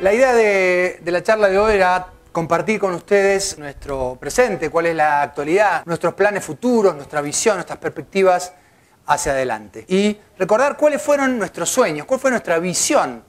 La idea de, la charla de hoy era compartir con ustedes nuestro presente, cuál es la actualidad, nuestros planes futuros, nuestra visión, nuestras perspectivas hacia adelante. Y recordar cuáles fueron nuestros sueños, cuál fue nuestra visión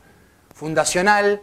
fundacional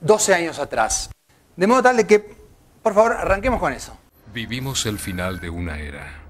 12 años atrás. De modo tal de que, por favor, arranquemos con eso. Vivimos el final de una era.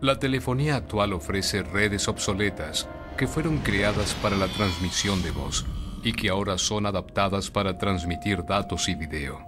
La telefonía actual ofrece redes obsoletas que fueron creadas para la transmisión de voz y que ahora son adaptadas para transmitir datos y video.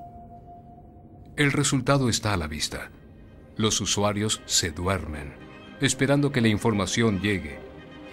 El resultado está a la vista. Los usuarios se duermen, esperando que la información llegue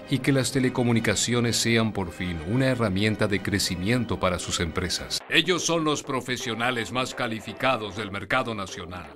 y que las telecomunicaciones sean por fin una herramienta de crecimiento para sus empresas. Ellos son los profesionales más calificados del mercado nacional.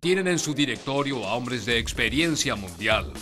Tienen en su directorio a hombres de experiencia mundial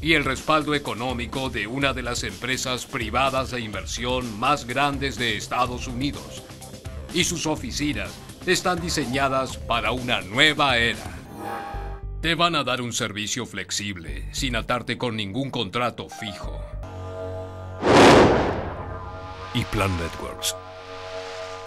y el respaldo económico de una de las empresas privadas de inversión más grandes de Estados Unidos. Y sus oficinas están diseñadas para una nueva era. Te van a dar un servicio flexible, sin atarte con ningún contrato fijo. Y Plan Networks.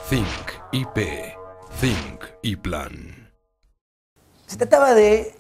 Think IP. Think y Plan. Se trataba de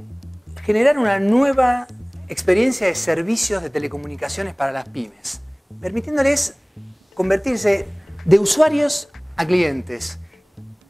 generar una nueva experiencia de servicios de telecomunicaciones para las pymes, permitiéndoles convertirse de usuarios a clientes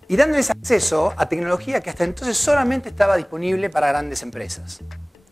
y dándoles acceso a tecnología que hasta entonces solamente estaba disponible para grandes empresas.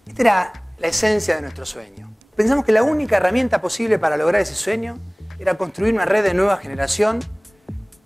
Esta era la esencia de nuestro sueño. Pensamos que la única herramienta posible para lograr ese sueño era construir una red de nueva generación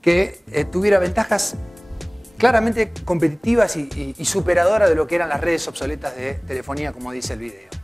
que eh, tuviera ventajas claramente competitivas y, y superadoras de lo que eran las redes obsoletas de telefonía, como dice el video.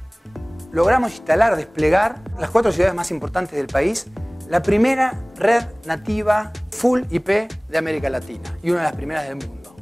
Logramos instalar, desplegar las cuatro ciudades más importantes del país la primera red nativa full IP de América Latina y una de las primeras del mundo.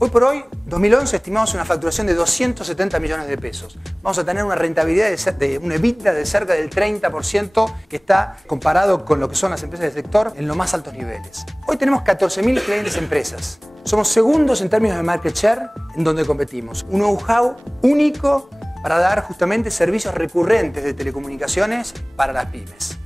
Hoy por hoy, 2011, estimamos una facturación de 270 millones de pesos. Vamos a tener una rentabilidad de, una EBITDA de cerca del 30% que está comparado con lo que son las empresas del sector en los más altos niveles. Hoy tenemos 14.000 clientes empresas. Somos segundos en términos de market share en donde competimos. Un know-how único para dar justamente servicios recurrentes de telecomunicaciones para las pymes.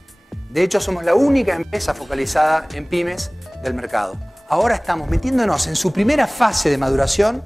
De hecho, somos la única empresa focalizada en pymes del mercado. Ahora estamos metiéndonos en su primera fase de maduración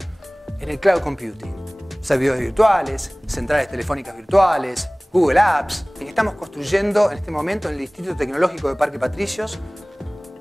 en el cloud computing. Servidores virtuales, centrales telefónicas virtuales, Google Apps. Estamos construyendo en este momento en el Distrito Tecnológico de Parque Patricios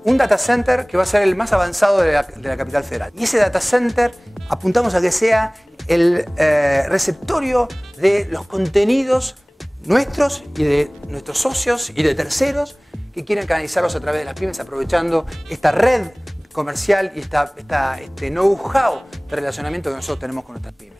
un data center que va a ser el más avanzado de la, capital federal. Y ese data center apuntamos a que sea el eh, receptorio de los contenidos nuestros y de nuestros socios y de terceros que quieren canalizarlos a través de las pymes aprovechando esta red comercial y esta, este know-how de relacionamiento que nosotros tenemos con nuestras pymes.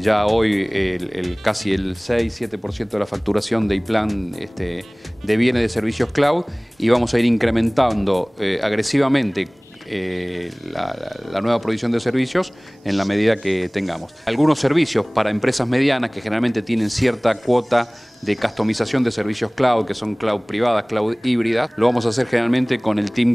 Ya hoy el, casi el 6-7% de la facturación de iPlan este, deviene de servicios cloud y vamos a ir incrementando eh, agresivamente eh, la, nueva provisión de servicios en la medida que tengamos. Algunos servicios para empresas medianas que generalmente tienen cierta cuota de customización de servicios cloud, que son cloud privadas, cloud híbridas, lo vamos a hacer generalmente con el team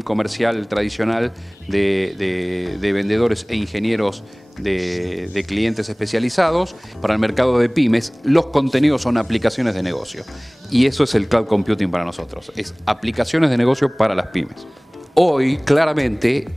comercial tradicional de, vendedores e ingenieros de, de, clientes especializados. Para el mercado de pymes, los contenidos son aplicaciones de negocio. Y eso es el cloud computing para nosotros, es aplicaciones de negocio para las pymes. Hoy, claramente,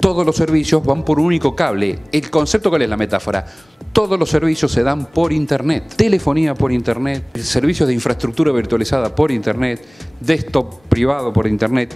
todos los servicios van por un único cable. ¿El concepto cuál es la metáfora? Todos los servicios se dan por Internet. Telefonía por Internet, servicios de infraestructura virtualizada por Internet, desktop privado por Internet,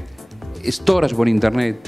storage por Internet,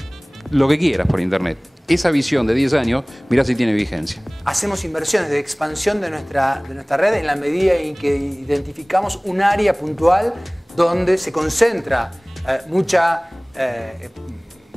lo que quieras por Internet. Esa visión de 10 años, mira si tiene vigencia. Hacemos inversiones de expansión de nuestra, de nuestra red en la medida en que identificamos un área puntual donde se concentra eh, mucha eh,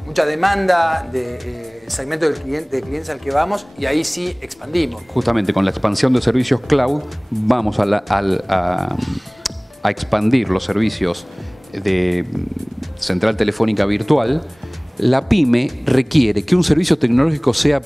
mucha demanda de, eh, segmento del cliente, de clientes al que vamos y ahí sí expandimos. Justamente con la expansión de servicios cloud vamos a, a, expandir los servicios de central telefónica virtual. La pyme requiere que un servicio tecnológico sea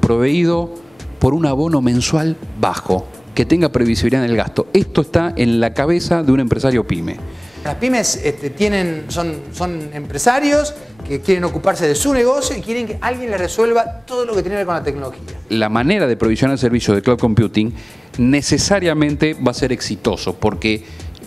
proveído por un abono mensual bajo, que tenga previsibilidad en el gasto. Esto está en la cabeza de un empresario pyme. Las pymes este, tienen, son, son empresarios que quieren ocuparse de su negocio y quieren que alguien les resuelva todo lo que tiene que ver con la tecnología. La manera de provisionar el servicio de cloud computing necesariamente va a ser exitoso porque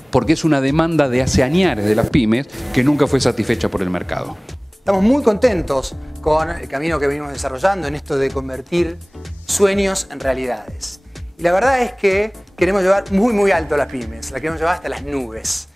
porque es una demanda de hace años de las pymes que nunca fue satisfecha por el mercado. Estamos muy contentos con el camino que venimos desarrollando en esto de convertir sueños en realidades. Y la verdad es que queremos llevar muy muy alto a las pymes, la queremos llevar hasta las nubes.